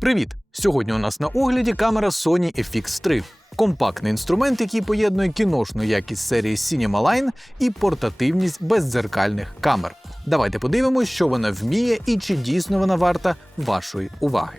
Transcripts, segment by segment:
Привіт! Сьогодні у нас на огляді камера Sony FX3. Компактний інструмент, який поєднує кіношну якість серії Cinema Line і портативність бездзеркальних камер. Давайте подивимось, що вона вміє і чи дійсно вона варта вашої уваги.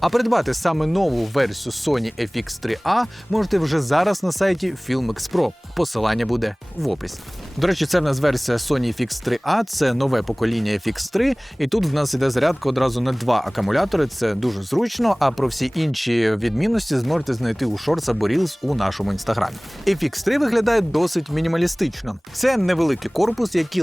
А придбати саме нову версію Sony FX3A можете вже зараз на сайті Filmex Pro. Посилання буде в описі. До речі, це в нас версія Sony FX3A, це нове покоління FX3, і тут в нас іде зарядка одразу на два акумулятори. Це дуже зручно. А про всі інші відмінності зможете знайти у Shorts або Reels у нашому інстаграмі. FX3 виглядає досить мінімалістично. Це невеликий корпус, який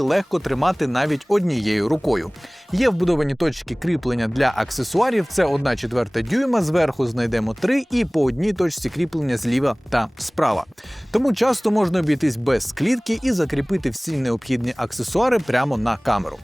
легко тримати навіть однією рукою. Є вбудовані точки кріплення для аксесуарів. Це 1 четверта дюйма. Зверху знайдемо три, і по одній точці кріплення зліва та справа. Тому часто можна обійтись без клітки і закріпити всі необхідні аксесуари прямо на камеру.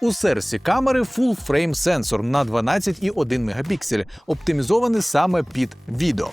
У серці камери Full Frame сенсор на 12,1 мегапіксель, оптимізований саме під відео.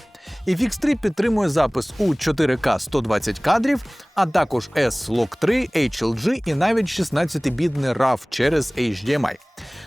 FX3 підтримує запис у 4К 120 кадрів, а також S-Log 3, HLG і навіть 16-бітний RAW через HDMI.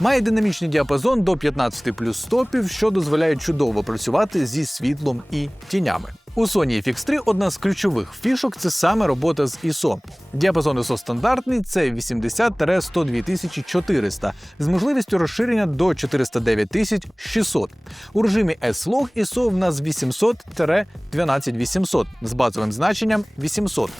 Має динамічний діапазон до 15 плюс стопів, що дозволяє чудово працювати зі світлом і тінями. У Sony FX3 одна з ключових фішок це саме робота з ISO. Діапазон ISO стандартний це 80-102 400 з можливістю розширення до 409 600. У режимі S-Log ISO в нас 800-12800 з базовим значенням 800.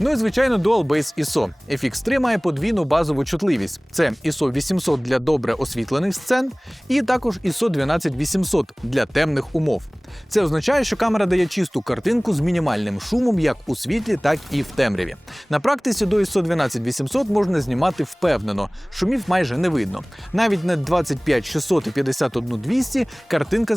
Ну і звичайно Dual Base ISO. FX3 має подвійну базову чутливість. Це ISO 800 для добре освітлених сцен, і також ISO 12800 для темних умов. Це означає, що камера дає чисту картинку з мінімальним шумом як у світлі, так і в темряві. На практиці до ISO 12600 можна знімати впевнено, шумів майже не видно. Навіть на 25600 і 51200 картинка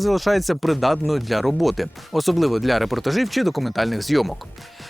залишається придатною для роботи, особливо для репортажів чи документальних зйомок.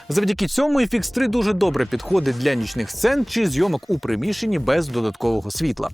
Завдяки цьому FX3 дуже добре підходить для нічних сцен чи зйомок у приміщенні без додаткового світла.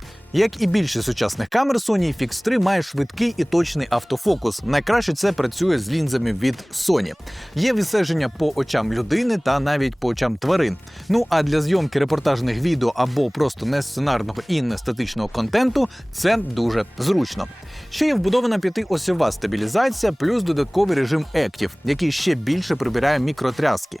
Як і більшість сучасних камер, Sony FX3 має швидкий і точний автофокус. Найкраще це працює з лінзами від Sony. Є відстеження по очам людини та навіть по очам тварин. Ну а для зйомки репортажних відео або просто не сценарного і не статичного контенту це дуже зручно. Ще є вбудована п'ятиосьова стабілізація, плюс додатковий режим Active, який ще більше прибирає мікротряски.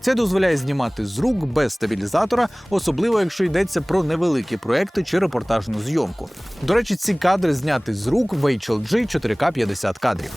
Це дозволяє знімати з рук без стабілізатора, особливо якщо йдеться про невеликі проекти чи репортажну зйомку. До речі, ці кадри зняти з рук в HLG 4К 50 кадрів.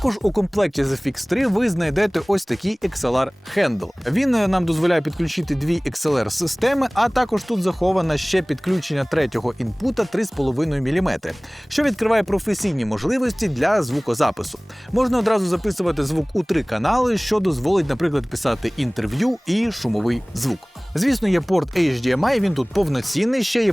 Також у комплекті з FX3 ви знайдете ось такий XLR Handle. Він е, нам дозволяє підключити дві XLR системи, а також тут заховано ще підключення третього інпута 3,5 мм, що відкриває професійні можливості для звукозапису. Можна одразу записувати звук у три канали, що дозволить, наприклад, писати інтерв'ю і шумовий звук. Звісно, є порт HDMI, він тут повноцінний, ще є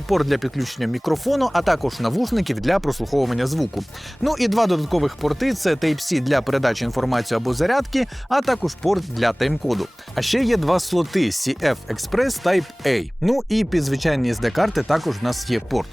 порт для підключення мікрофону, а також навушників для прослуховування звуку. Ну і два додаткових порти це Type-C для передачі інформації або зарядки, а також порт для тайм-коду. А ще є два слоти CF Express Type A. Ну і під звичайні SD-карти також в нас є порт.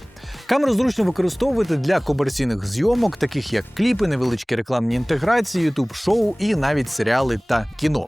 Камеру зручно використовувати для комерційних зйомок, таких як кліпи, невеличкі рекламні інтеграції, youtube шоу і навіть серіали та кіно.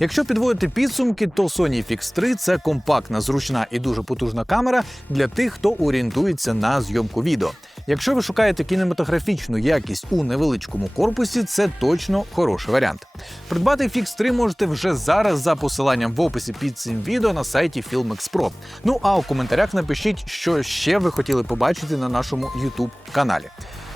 Якщо підводити підсумки, то Sony FX3 це компактна, зручна і дуже потужна камера для тих, хто орієнтується на зйомку відео. Якщо ви шукаєте кінематографічну якість у невеличкому корпусі, це точно хороший варіант. Придбати FX3 можете вже зараз за посиланням в описі під цим відео на сайті Filmex Pro. Ну а у коментарях напишіть, що ще ви хотіли побачити на нашому YouTube каналі.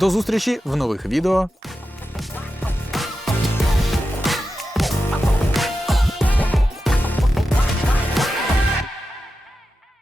До зустрічі в нових відео.